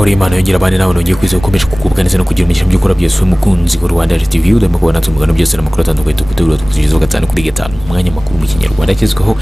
n'amahoro y'imana yongera abandi nawe nongeye kwiza gukomeje kukubwa neza no kugira umugisha mu by'ukora byose umukunzi wa rwanda tv urimo kubona umugano byose n'amakuru atandukanye tukutegura tukugezaho gatanu kuri gatanu. Umwanya makuru mu kinyarwanda agezweho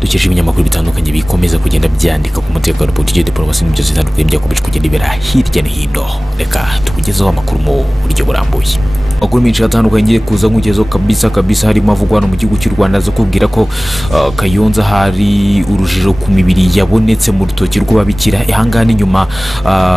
dukesha ibinyamakuru bitandukanye bikomeza kugenda byandika ku mutekano politiki diporomasi n'ibyo bitandukanye byakomeje kugenda ibera hirya no hino. Reka tukugezeho amakuru mu buryo burambuye. Amakuru menshi atandukanye kuza nkugezeho kabisa kabisa harimo avugwa hano mu gihugu cy'u rwanda zo kubwira ko uh, kayonza hari urujijo ku mibiri yabonetse mu rutoki rw'ababikira. Ahangaha ni uh,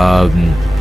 um,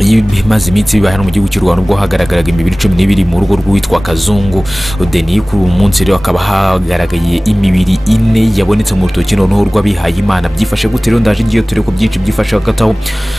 imaze iminsi bibaye hano mu gihugu cy'u Rwanda ubwo hagaragaraga imibiri cumi n'ibiri mu rugo rw'uwitwa Kazungu. Denis kuri uyu munsi rero hakaba hagaragaye imibiri ine yabonetse mu rutoki noneho rw'abihaye Imana. Byifashe gute rero? Ndaje ngiye turi ko byinshi byifashe hagataho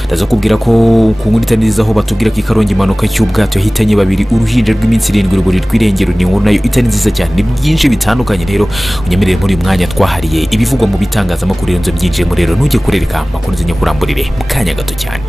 ndaza kubwira ko ku nkuru itanizaho batubwira ko ikarongi impanuka cy'ubwato yahitanye babiri uruhinja rw'iminsi irindwi ruburi rw'irengero ni inkuru na yo itari nziza cyane. Ni byinshi bitandukanye rero unyemerere muri uyu mwanya twahariye ibivugwa mu bitangazamakuru rero nzo byinjiyemo rero. Ntujye kurereka amakuru nzinya kuramburire mu kanya gato cyane.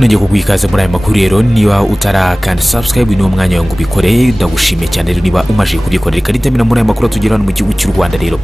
Nongeye kuguha ikaze muri aya makuru rero niba utarakanda subscribe ni umwanya wawe ngo ubikore. Ndagushimiye cyane rero niba umaze kubikora. Reka ritamira muri aya makuru atugera hano mu gihugu cy'u Rwanda rero.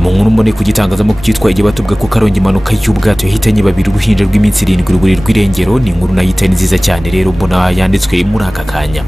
Mu nkuru mbone ku gitangazamakuru cyitwa igihe batubwa ko karongi impanuka y'ubwato yahitanye babiri uruhinja rw'iminsi irindwi ruburi rw'irengero. Ni inkuru na yo itari nziza cyane rero mbona yanditswe muri aka kanya.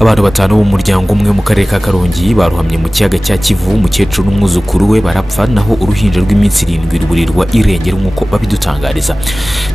Abantu batanu b'umuryango umwe mu karere ka karongi baruhamye mu kiyaga cya kivu umukecuru n'umwuzukuru we barapfa naho uruhinja rw'iminsi irindwi ruburirwa irengero nk'uko babidutangariza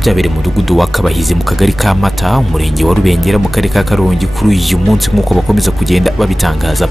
byabereye mu mudugudu wa kabahizi mu kagari ka mata umurenge wa rubengera mu karere ka karongi kuri uyu munsi nk'uko bakomeza kugenda babitangaza.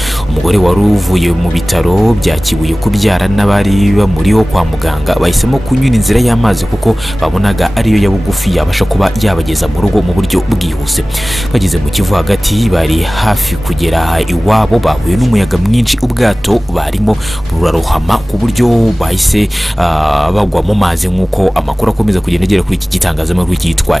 Umugore wari uvuye mu bitaro bya kibuye kubyara n'abari bamuriho kwa muganga bahisemo kunyura inzira y'amazi kuko babonaga ariyo ya bugufi yabasha kuba yabageza mu rugo mu buryo bwihuse. Bageze mu kivu hagati bari hafi kugera iwabo bahuye n'umuyaga mwinshi ubwato barimo burarohama ku buryo bahise uh, bagwa mu mazi nk'uko amakuru akomeza kugenda agera kuri iki gitangazamakuru cyitwa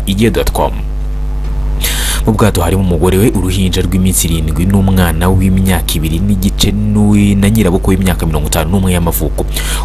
igihe.com mu bwato harimo umugore we uruhinja rw'iminsi irindwi n'umwana w'imyaka ibiri n'igice na nyirabukwe w'imyaka mirongo itanu n'umwe y'amavuko.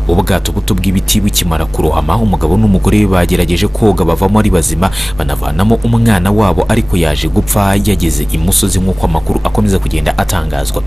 Ubwato buto bw'ibiti bukimara kurohama umugabo n'umugore we bagerageje koga bavamo ari bazima banavanamo umwana wabo ariko yaje gupfa yageze imusozi nk'uko amakuru akomeza kugenda atangazwa.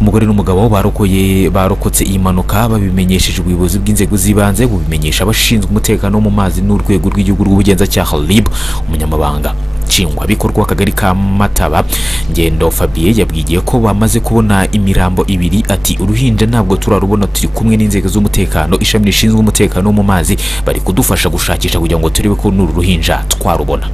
Umugore n'umugabo barokoye barokotse iyi mpanuka babimenyesheje ubuyobozi bw'inzego z'ibanze bubimenyesha abashinzwe umutekano wo mu mazi n'urwego rw'igihugu rw'ubugenzacyaha RIB umunyamabanga. Nshingwabikorwa w'akagari ka mataba ngendo fabien yabwiye ko bamaze kubona imirambo ibiri. Ati uruhinja ntabwo turarubona turi kumwe n'inzego z'umutekano ishami rishinzwe umutekano wo mu mazi bari kudufasha gushakisha kugira ngo turebe ko n'uru ruhinja twarubona.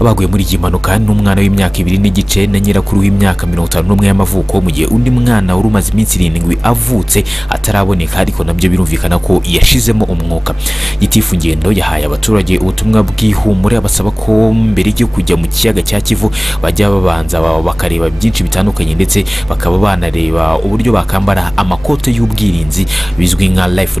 Baguye muri iyi mpanuka n'umwana w'imyaka ibiri n'igice na nyirakuru w'imyaka mirongo itanu n'umwe y'amavuko mu gihe undi mwana wari umaze iminsi irindwi avutse ataraboneka ariko na byo birumvikana ko yashizemo umwuka. Gitifu ngendo yahaye abaturage ubutumwa bw'ihumure abasaba ko mbere yo kujya mu kiyaga cya kivu bajya babanza bakareba byinshi bitandukanye ndetse bakaba banareba uburyo bakambara amakote y'ubwirinzi bizwi nka life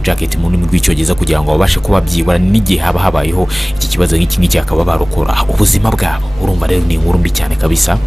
jacket mu rurimi rw'icyongereza kugira ngo babashe kuba byibura n'igihe haba habayeho iki kibazo nk'iki ngiki bakaba barokora. Ubuzima bwabo urumva rero ni inkuru mbi cyane kabisa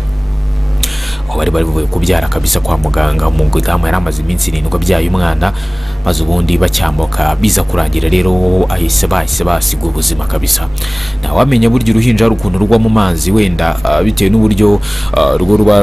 aho bari bari buvuye kubyara kabisa kwa muganga. Umudamu yari amaze iminsi irindwi abyaye umwana maze ubundi bacyambuka biza kurangira rero ahise bahise basiga ubuzima kabisa. Ntawamenya burya uruhinja hari ukuntu rugwa mu mazi wenda uh, bitewe n'uburyo uh, rwo ruba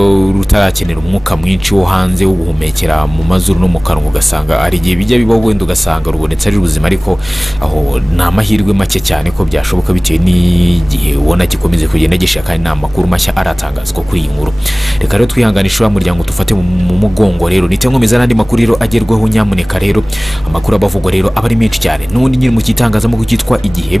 rutarakenera umwuka mwinshi wo hanze wo guhumekera mu mazuru no mu kanwa ugasanga hari igihe bijya bibaho wenda ugasanga rubonetse ari ruzima. Ariko aho ni amahirwe make cyane ko byashoboka bitewe n'igihe ubona gikomeze kugenda gishaka kandi nta makuru mashya aratangazwa kuri iyi nkuru. Reka rero twihanganishe uriya muryango dufate mu mugongo rero. Nite nkomeza n'andi makuru rero agerwaho nyamuneka rero. Amakuru abavugwa rero aba ari menshi cyane. N'ubundi nyiri mu gitangazamakuru cyitwa igihe.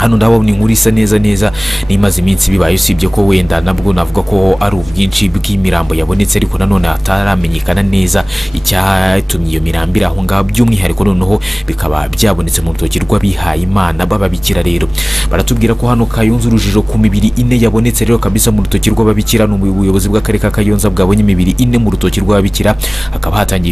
Hano ndabona inkuru isa neza neza n'imaze iminsi bibaye usibye ko wenda nabwo navuga ko ari ubwinshi bw'imirambo yabonetse ariko nanone hataramenyekana neza icyatumye iyo mirambo iri aho ngaho by'umwihariko noneho bikaba byabonetse mu rutoki rw'abihaye imana b'ababikira rero. Baratubwira ko hano kayonza urujijo ku mibiri ine yabonetse rero kabisa mu rutoki rw'ababikira ni ubuyobozi bw'akarere ka kayonza bwabonye imibiri ine mu rutoki rw'ababikira hakaba hatangiye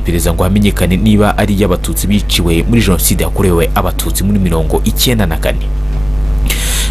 iperereza ngo hamenyekane niba ari iy'abatutsi biciwe muri jenoside yakorewe abatutsi muri mirongo icyenda na kane.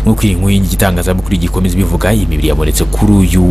Nk'uko iyi nkuru y'igitangazamakuru gikomeza bivuga iyi mibiri yabonetse kuri uyu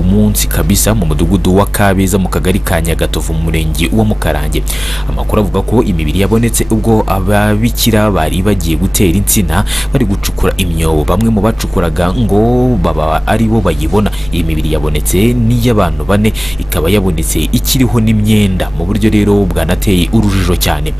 munsi kabisa mu mudugudu wa kabeza mu kagari ka nyagatovu mu murenge wa mukarange. Amakuru avuga ko imibiri yabonetse ubwo ababikira bari bagiye gutera insina bari gucukura imyobo. Bamwe mu bacukuraga ngo baba ari bo bayibona. Iyi mibiri yabonetse n'iy'abantu bane ikaba yabonetse ikiriho n'imyenda. Mu buryo rero bwanateye urujijo cyane.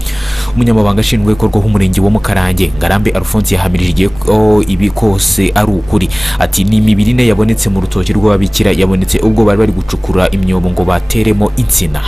Umunyamabanga nshingwabikorwa w'umurenge wa mukarange ngarambe alphonse yahamirije ko ibi kose ari ukuri. Ati ni imibiri ine yabonetse mu rutoki rw'ababikira yabonetse ubwo bari bari gucukura imyobo ngo bateremo insina.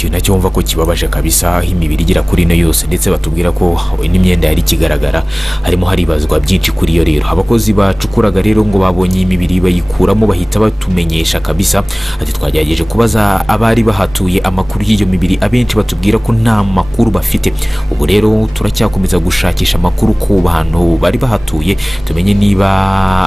Ikintu na cyo wumva ko kibabaje kabisa aho imibiri igera kuri ino yose ndetse batubwira ko n'imyenda yari ikigaragara harimo haribazwa byinshi kuri yo rero. Abakozi bacukuraga rero ngo babonye iyi mibiri bayikuramo bahita batumenyesha kabisa ati twagerageje kubaza abari bahatuye amakuru y'iyo mibiri abenshi batubwira ko nta makuru bafite. Ubu rero turacyakomeza gushakisha amakuru ku bantu bari bahatuye tumenye niba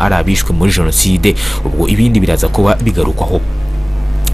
ari abishwe muri jenoside ubwo ibindi biraza kuba bigarukwaho.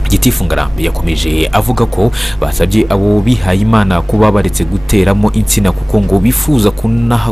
Gitifu ngarambe yakomeje avuga ko basabye abo bihaye imana kuba baretse guteramo insina kuko ngo bifuza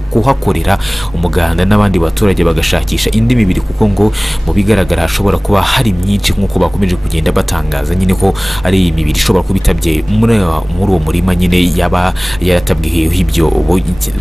kuhakorera umuganda n'abandi baturage bagashakisha indi mibiri kuko ngo mu bigaragara hashobora kuba hari myinshi nk'uko bakomeje kugenda batangaza nyine ko ari imibiri ishobora kuba itabye muri uwo murima nyine yaba yaratabwiyeho ibyo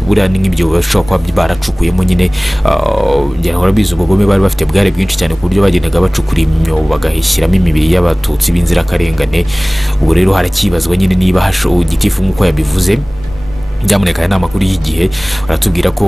buriya ni nk'ibyo bashobora kuba baracukuyemo nyine ah, ngira ngo urabizi ubugome bari bafite bwari bwinshi cyane ku buryo bagendaga bacukura imyobo bagashyiramo imibiri y'abatutsi. B'inzirakarengane ubu rero harakibazwa nyine niba hasho gitifu nk'uko yabivuze. Byamuneka aya ni amakuru y'igihe baratubwira ko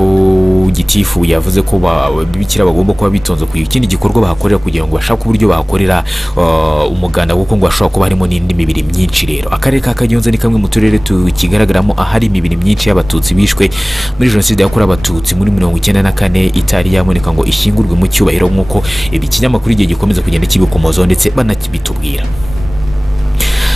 gitifu yavuze ko ba- bikira bagomba kuba bitonze ku ikindi gikorwa bahakorera kugira ngo bashake uburyo bahakorera uh, umuganda kuko ngo hashobora kuba harimo n'indi mibiri myinshi rero. Akarere ka kayonza ni kamwe mu turere tukigaragaramo ahari imibiri myinshi y'abatutsi bishwe muri jenoside yakorewe abatutsi muri mirongo icyenda na kane itari yaboneka ngo ishyingurwe mu cyubahiro nk'uko ibi kinyamakuru igihe gikomeza kugenda kibikomozaho ndetse banakibitubwira.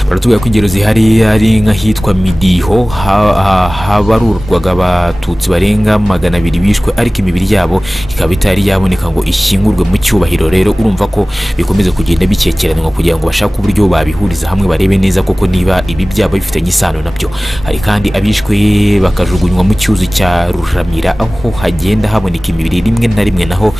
Baratubwira ko ingero zihari ari nk'ahitwa midiho ha- ha- habarurwaga abatutsi barenga magana abiri bishwe ariko imibiri yabo ikaba itari yaboneka ngo ishyingurwe mu cyubahiro. Rero urumva ko bikomeza kugenda bikekeranwa kugira ngo bashake uburyo babihuriza hamwe barebe neza koko niba ibi byaba bifitanye isano na byo. Hari kandi abishwe bakajugunywa mu cyuzi cya ruramira aho hagenda haboneka imibiri rimwe na rimwe naho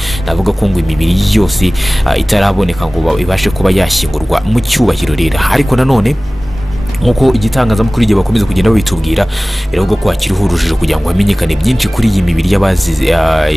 navuga ko ngo imibiri yose ah, itaraboneka ngo ba- ibashe kuba yashyingurwa mu cyubahiro rero. Ariko nanone nk'uko igitangazamakuru igihe bakomeza kugenda babitubwira biravuga ko hakiriho urujijo kugira ngo hamenyekane byinshi kuri iyi mibiri y'abazize ya-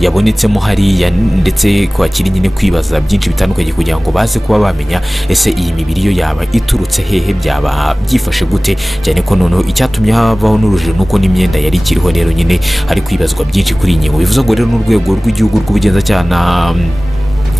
yabonetsemo hariya ndetse ko hakiri nyine kwibaza byinshi bitandukanye kugira ngo baze kuba bamenya ese iyi mibiri yo yaba iturutse hehe? Byaba byifashe gute? Cyane ko noneho icyatumye habaho n'urujijo nuko n'imyenda yari ikiriho rero nyine hari kwibazwa byinshi kuri iyi ngingo. Bivuze ngo rero n'urwego rw'igihugu rw'ubugenzacyaha na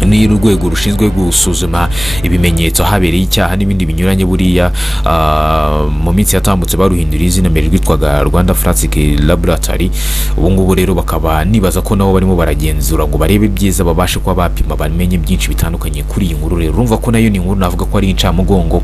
ni urwego rushinzwe gusuzuma ibimenyetso habereye icyaha n'ibindi binyuranye buriya ah, mu minsi yatambutse baruhinduriye izina mbere rwitwaga rwanda forensic laboratory. Ubu ngubu rero bakaba nibaza ko nabo barimo baragenzura ngo barebe ibyiza babashe kuba bapima bamenye byinshi bitandukanye kuri iyi nkuru rero. Urumva ko na yo ni inkuru navuga ko ari incamugongo.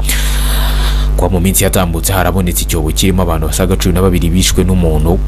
Kuba mu minsi yatambutse harabonetse icyobo kirimo abantu basaga cumi na babiri bishwe n'umuntu.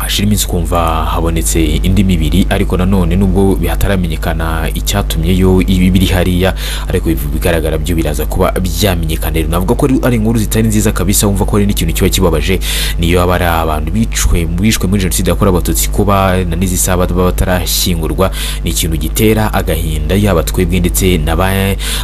Hashira iminsi ukumva habonetse indi mibiri ariko nanone nubwo hataramenyekana icyatumye yo ibi biri hariya ariko bigaragara byo biraza kuba byamenyekana navuga ko ari inkuru zitari nziza kabisa wumva ko hari n'ikintu kiba kibabaje niyo haba ari abantu bicwe bishwe muri jenoside yakorewe abatutsi kuba na n'izi saha baba batarashyingurwa ni ikintu gitera agahinda yaba twebwe ndetse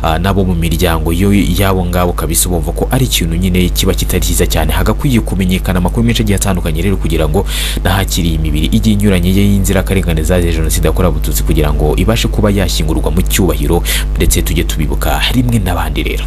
ah, n'abo mu miryango yo y'abo ngabo kabisa bumva ko ari ikintu nyine kiba kitari cyiza cyane. Hagakwiye kumenyekana amakuru menshi agiye atandukanye rero kugira ngo n'ahakiri imibiri igiye inyuranye y'inzirakarengane zazize jenoside yakorewe abatutsi kugira ngo ibashe kuba yashyingurwa mu cyubahiro ndetse tujye tubibuka rimwe n'abandi rero.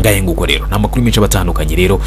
Ngahe nguko rero ni amakuru menshi abatandukanye rero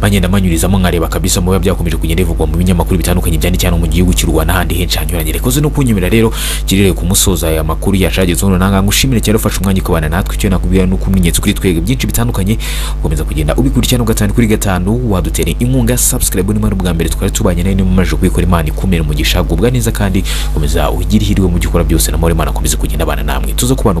bagenda banyurizamo nkareba kabisa mu biba byakomeje kugenda bivugwa mu binyamakuru bitandukanye byane cyane mu gihugu cy'u n'ahandi henshi hanyuranye reka uze no kunyumira rero kirere ku musoza aya makuru yashagezweho nanga ngushimire cyane ufashe umwanya kubana natwe icyo nakubwira no ukumenyetso kuri twege byinshi bitandukanye ukomeza kugenda ubikurikirana gatanu kuri gatanu wadutera inkunga subscribe ni mara bwa mbere twari tubanye nayo ni mumaje kubikora imana ikumira umugisha gubwa neza kandi komeza ugire mu gikora byose na Imana akomeze kugenda abana namwe. Tuzo kubana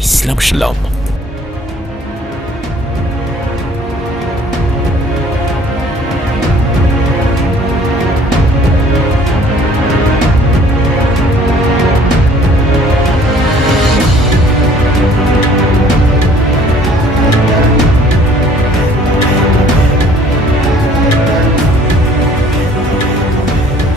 Shalom Shalom